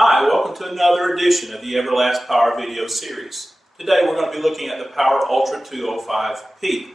Hi, welcome to another edition of the Everlast Power video series. Today we're going to be looking at the Power Ultra 205P.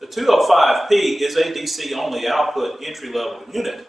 The 205P is a DC only output entry level unit.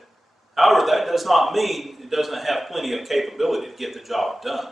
However, that does not mean it doesn't have plenty of capability to get the job done.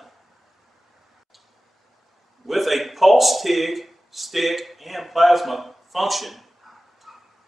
With a pulse TIG, stick, and plasma function,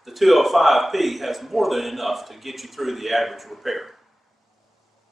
the 205P has more than enough to get you through the average repair.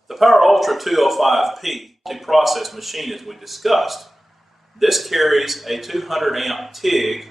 The Power Ultra 205P process machine as we discussed, this carries a 200 amp TIG,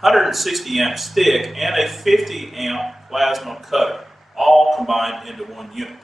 160 amp stick, and a 50 amp plasma cutter, all combined into one unit.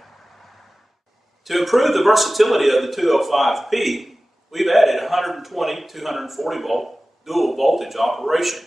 To improve the versatility of the 205P, we've added 120 240 volt dual voltage operation.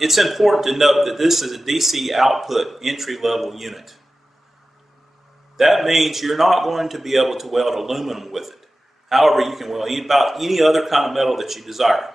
It's important to note that this is a DC output entry level unit. That means you're not going to be able to weld aluminum with it. However, you can weld about any other kind of metal that you desire.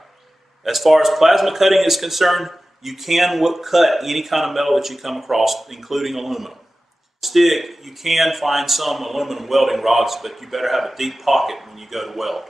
As far as plasma cutting is concerned, you can cut any kind of metal that you come across, including aluminum. Stick, you can find some aluminum welding rods, but you better have a deep pocket when you go to weld.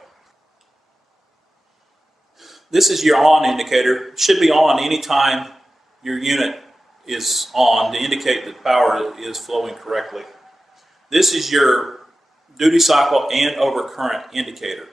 This is your on indicator. It should be on anytime your unit is on to indicate that power is flowing correctly. This is your duty cycle and overcurrent indicator.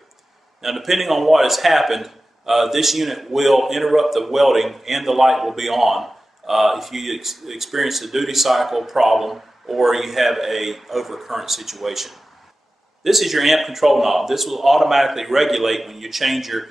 Now depending on what has happened, uh, this unit will interrupt the welding and the light will be on uh, if you ex experience a duty cycle problem or you have a overcurrent situation. This is your amp control knob. This will automatically regulate when you change your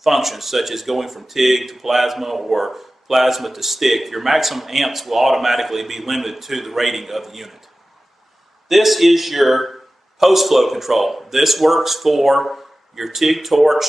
functions, such as going from TIG to plasma or plasma to stick, your maximum amps will automatically be limited to the rating of the unit. This is your post flow control. This works for your TIG torch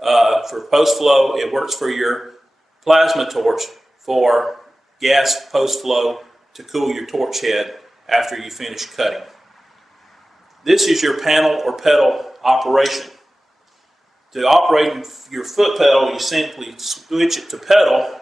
uh, for post flow. It works for your plasma torch for gas post flow to cool your torch head after you finish cutting. This is your panel or pedal operation. To operate your foot pedal, you simply switch it to pedal,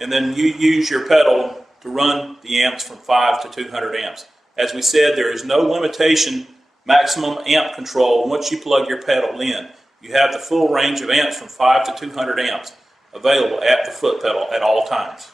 and then you use your pedal to run the amps from 5 to 200 amps. As we said, there is no limitation maximum amp control once you plug your pedal in. You have the full range of amps from 5 to 200 amps available at the foot pedal at all times.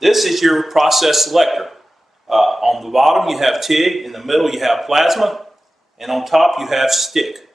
This is your process selector. Uh, on the bottom you have TIG, in the middle you have plasma, and on top you have stick.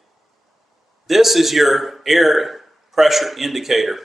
This is your air pressure indicator.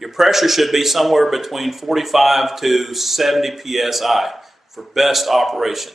Your pressure should be somewhere between 45 to 70 psi for best operation.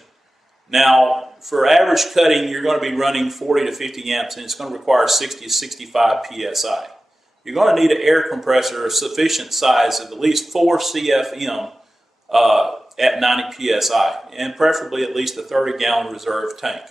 Now, for average cutting, you're going to be running 40 to 50 amps, and it's going to require 60 to 65 psi. You're going to need an air compressor of sufficient size of at least 4 CFM uh, at 90 psi, and preferably at least a 30 gallon reserve tank.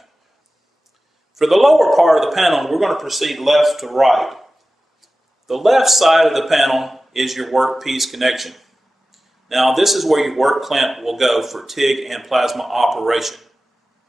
For the lower part of the panel, we're going to proceed left to right. The left side of the panel is your workpiece connection. Now this is where your work clamp will go for TIG and plasma operation.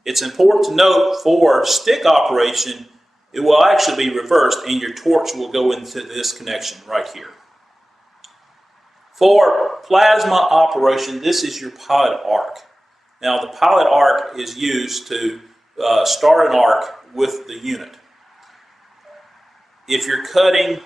It's important to note for stick operation, it will actually be reversed and your torch will go into this connection right here. For plasma operation, this is your pilot arc. Now the pilot arc is used to uh, start an arc with the unit. If you're cutting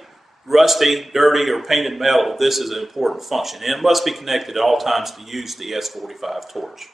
rusty, dirty, or painted metal, this is an important function, and it must be connected at all times to use the S45 torch.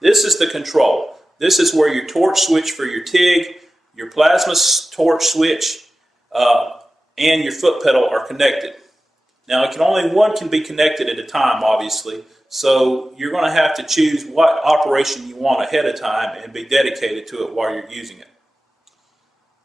This is the control. This is where your torch switch for your TIG, your plasma torch switch, uh, and your foot pedal are connected. Now, it can only one can be connected at a time, obviously, so you're going to have to choose what operation you want ahead of time and be dedicated to it while you're using it.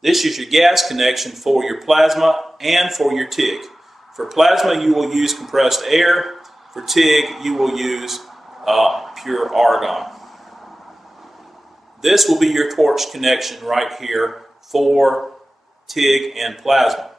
This is your gas connection for your plasma and for your TIG. For plasma, you will use compressed air. For TIG, you will use uh, pure argon. This will be your torch connection right here for TIG and plasma.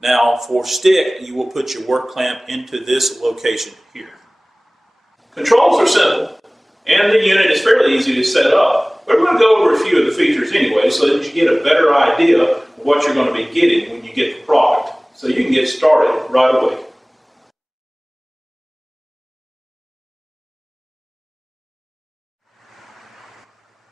Now, for stick, you will put your work clamp into this location here. Controls are simple, and the unit is fairly easy to set up. But we're going to go over a few of the features anyway so that you get a better idea of what you're going to be getting when you get the product so you can get started right away.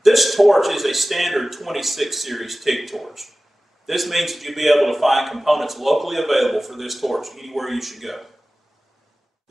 This torch is a standard 26 series TIG torch. This means that you'll be able to find components locally available for this torch anywhere you should go.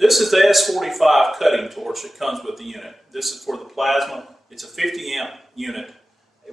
This is the S45 cutting torch that comes with the unit. This is for the plasma. It's a 50 amp unit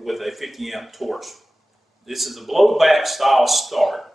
with a 50 amp torch. This is a blowback style start.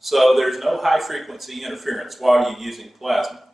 So there's no high frequency interference while you're using plasma.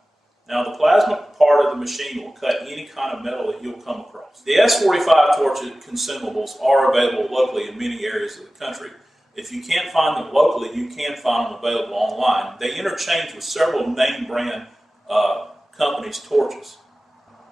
Now the plasma part of the machine will cut any kind of metal that you'll come across. The S45 torch consumables are available locally in many areas of the country. If you can't find them locally, you can find them available online. They interchange with several name brand uh, companies' torches.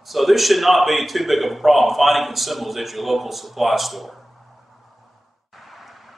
So this should not be too big of a problem finding consumables at your local supply store.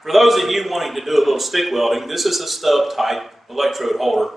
For those of you wanting to do a little stick welding, this is a stub type electrode holder.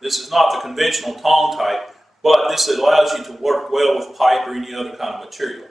This is not the conventional tong type, but this allows you to work well with pipe or any other kind of material.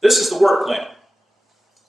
This is the work clamp.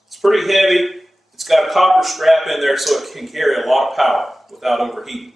It's pretty heavy. It's got a copper strap in there so it can carry a lot of power without overheating.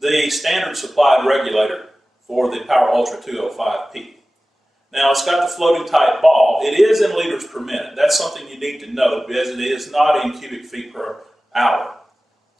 The standard supplied regulator for the Power Ultra 205P. Now it's got the floating type ball. It is in liters per minute. That's something you need to know because it is not in cubic feet per hour.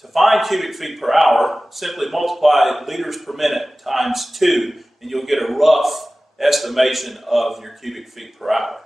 To find cubic feet per hour, simply multiply liters per minute times 2 and you'll get a rough estimation of your cubic feet per hour.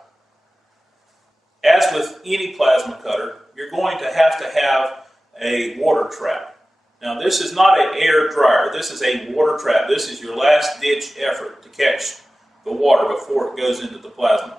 As with any plasma cutter, you're going to have to have a water trap. Now this is not an air dryer, this is a water trap. This is your last ditch effort to catch the water before it goes into the plasma.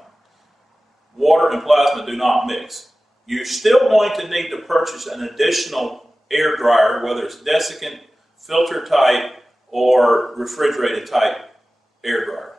Water and plasma do not mix. You're still going to need to purchase an additional air dryer, whether it's desiccant, filter type, or refrigerated type air dryer.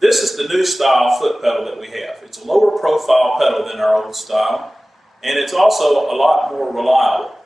This is the new style foot pedal that we have. It's a lower profile pedal than our old style, and it's also a lot more reliable.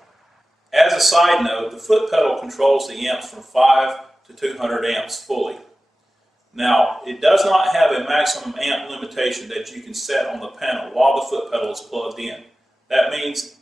As a side note, the foot pedal controls the amps from 5 to 200 amps fully. Now, it does not have a maximum amp limitation that you can set on the panel while the foot pedal is plugged in. That means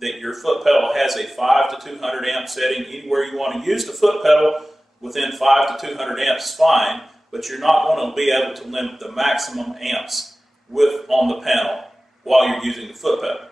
that your foot pedal has a 5 to 200 amp setting. Anywhere you want to use the foot pedal within 5 to 200 amps is fine, but you're not going to be able to limit the maximum amps with on the panel while you're using the foot pedal.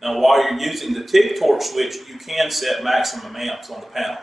Now, while you're using the TIG torch switch, you can set maximum amps on the panel.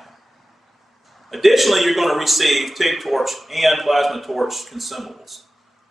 Additionally, you're going to receive TIG torch and plasma torch consumables.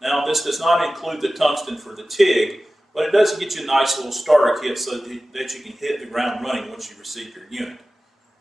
Now, this does not include the tungsten for the TIG, but it does get you a nice little starter kit so that you can hit the ground running once you receive your unit.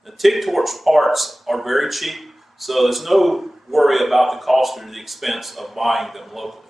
The TIG torch parts are very cheap, so there's no worry about the cost or the expense of buying them locally.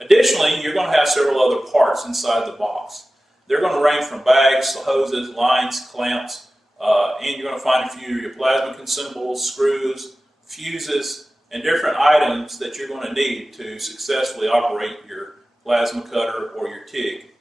Additionally, you're going to have several other parts inside the box. They're going to range from bags, hoses, lines, clamps, uh, and you're going to find a few of your plasma consumables, screws, fuses, and different items that you're going to need to successfully operate your plasma cutter or your TIG.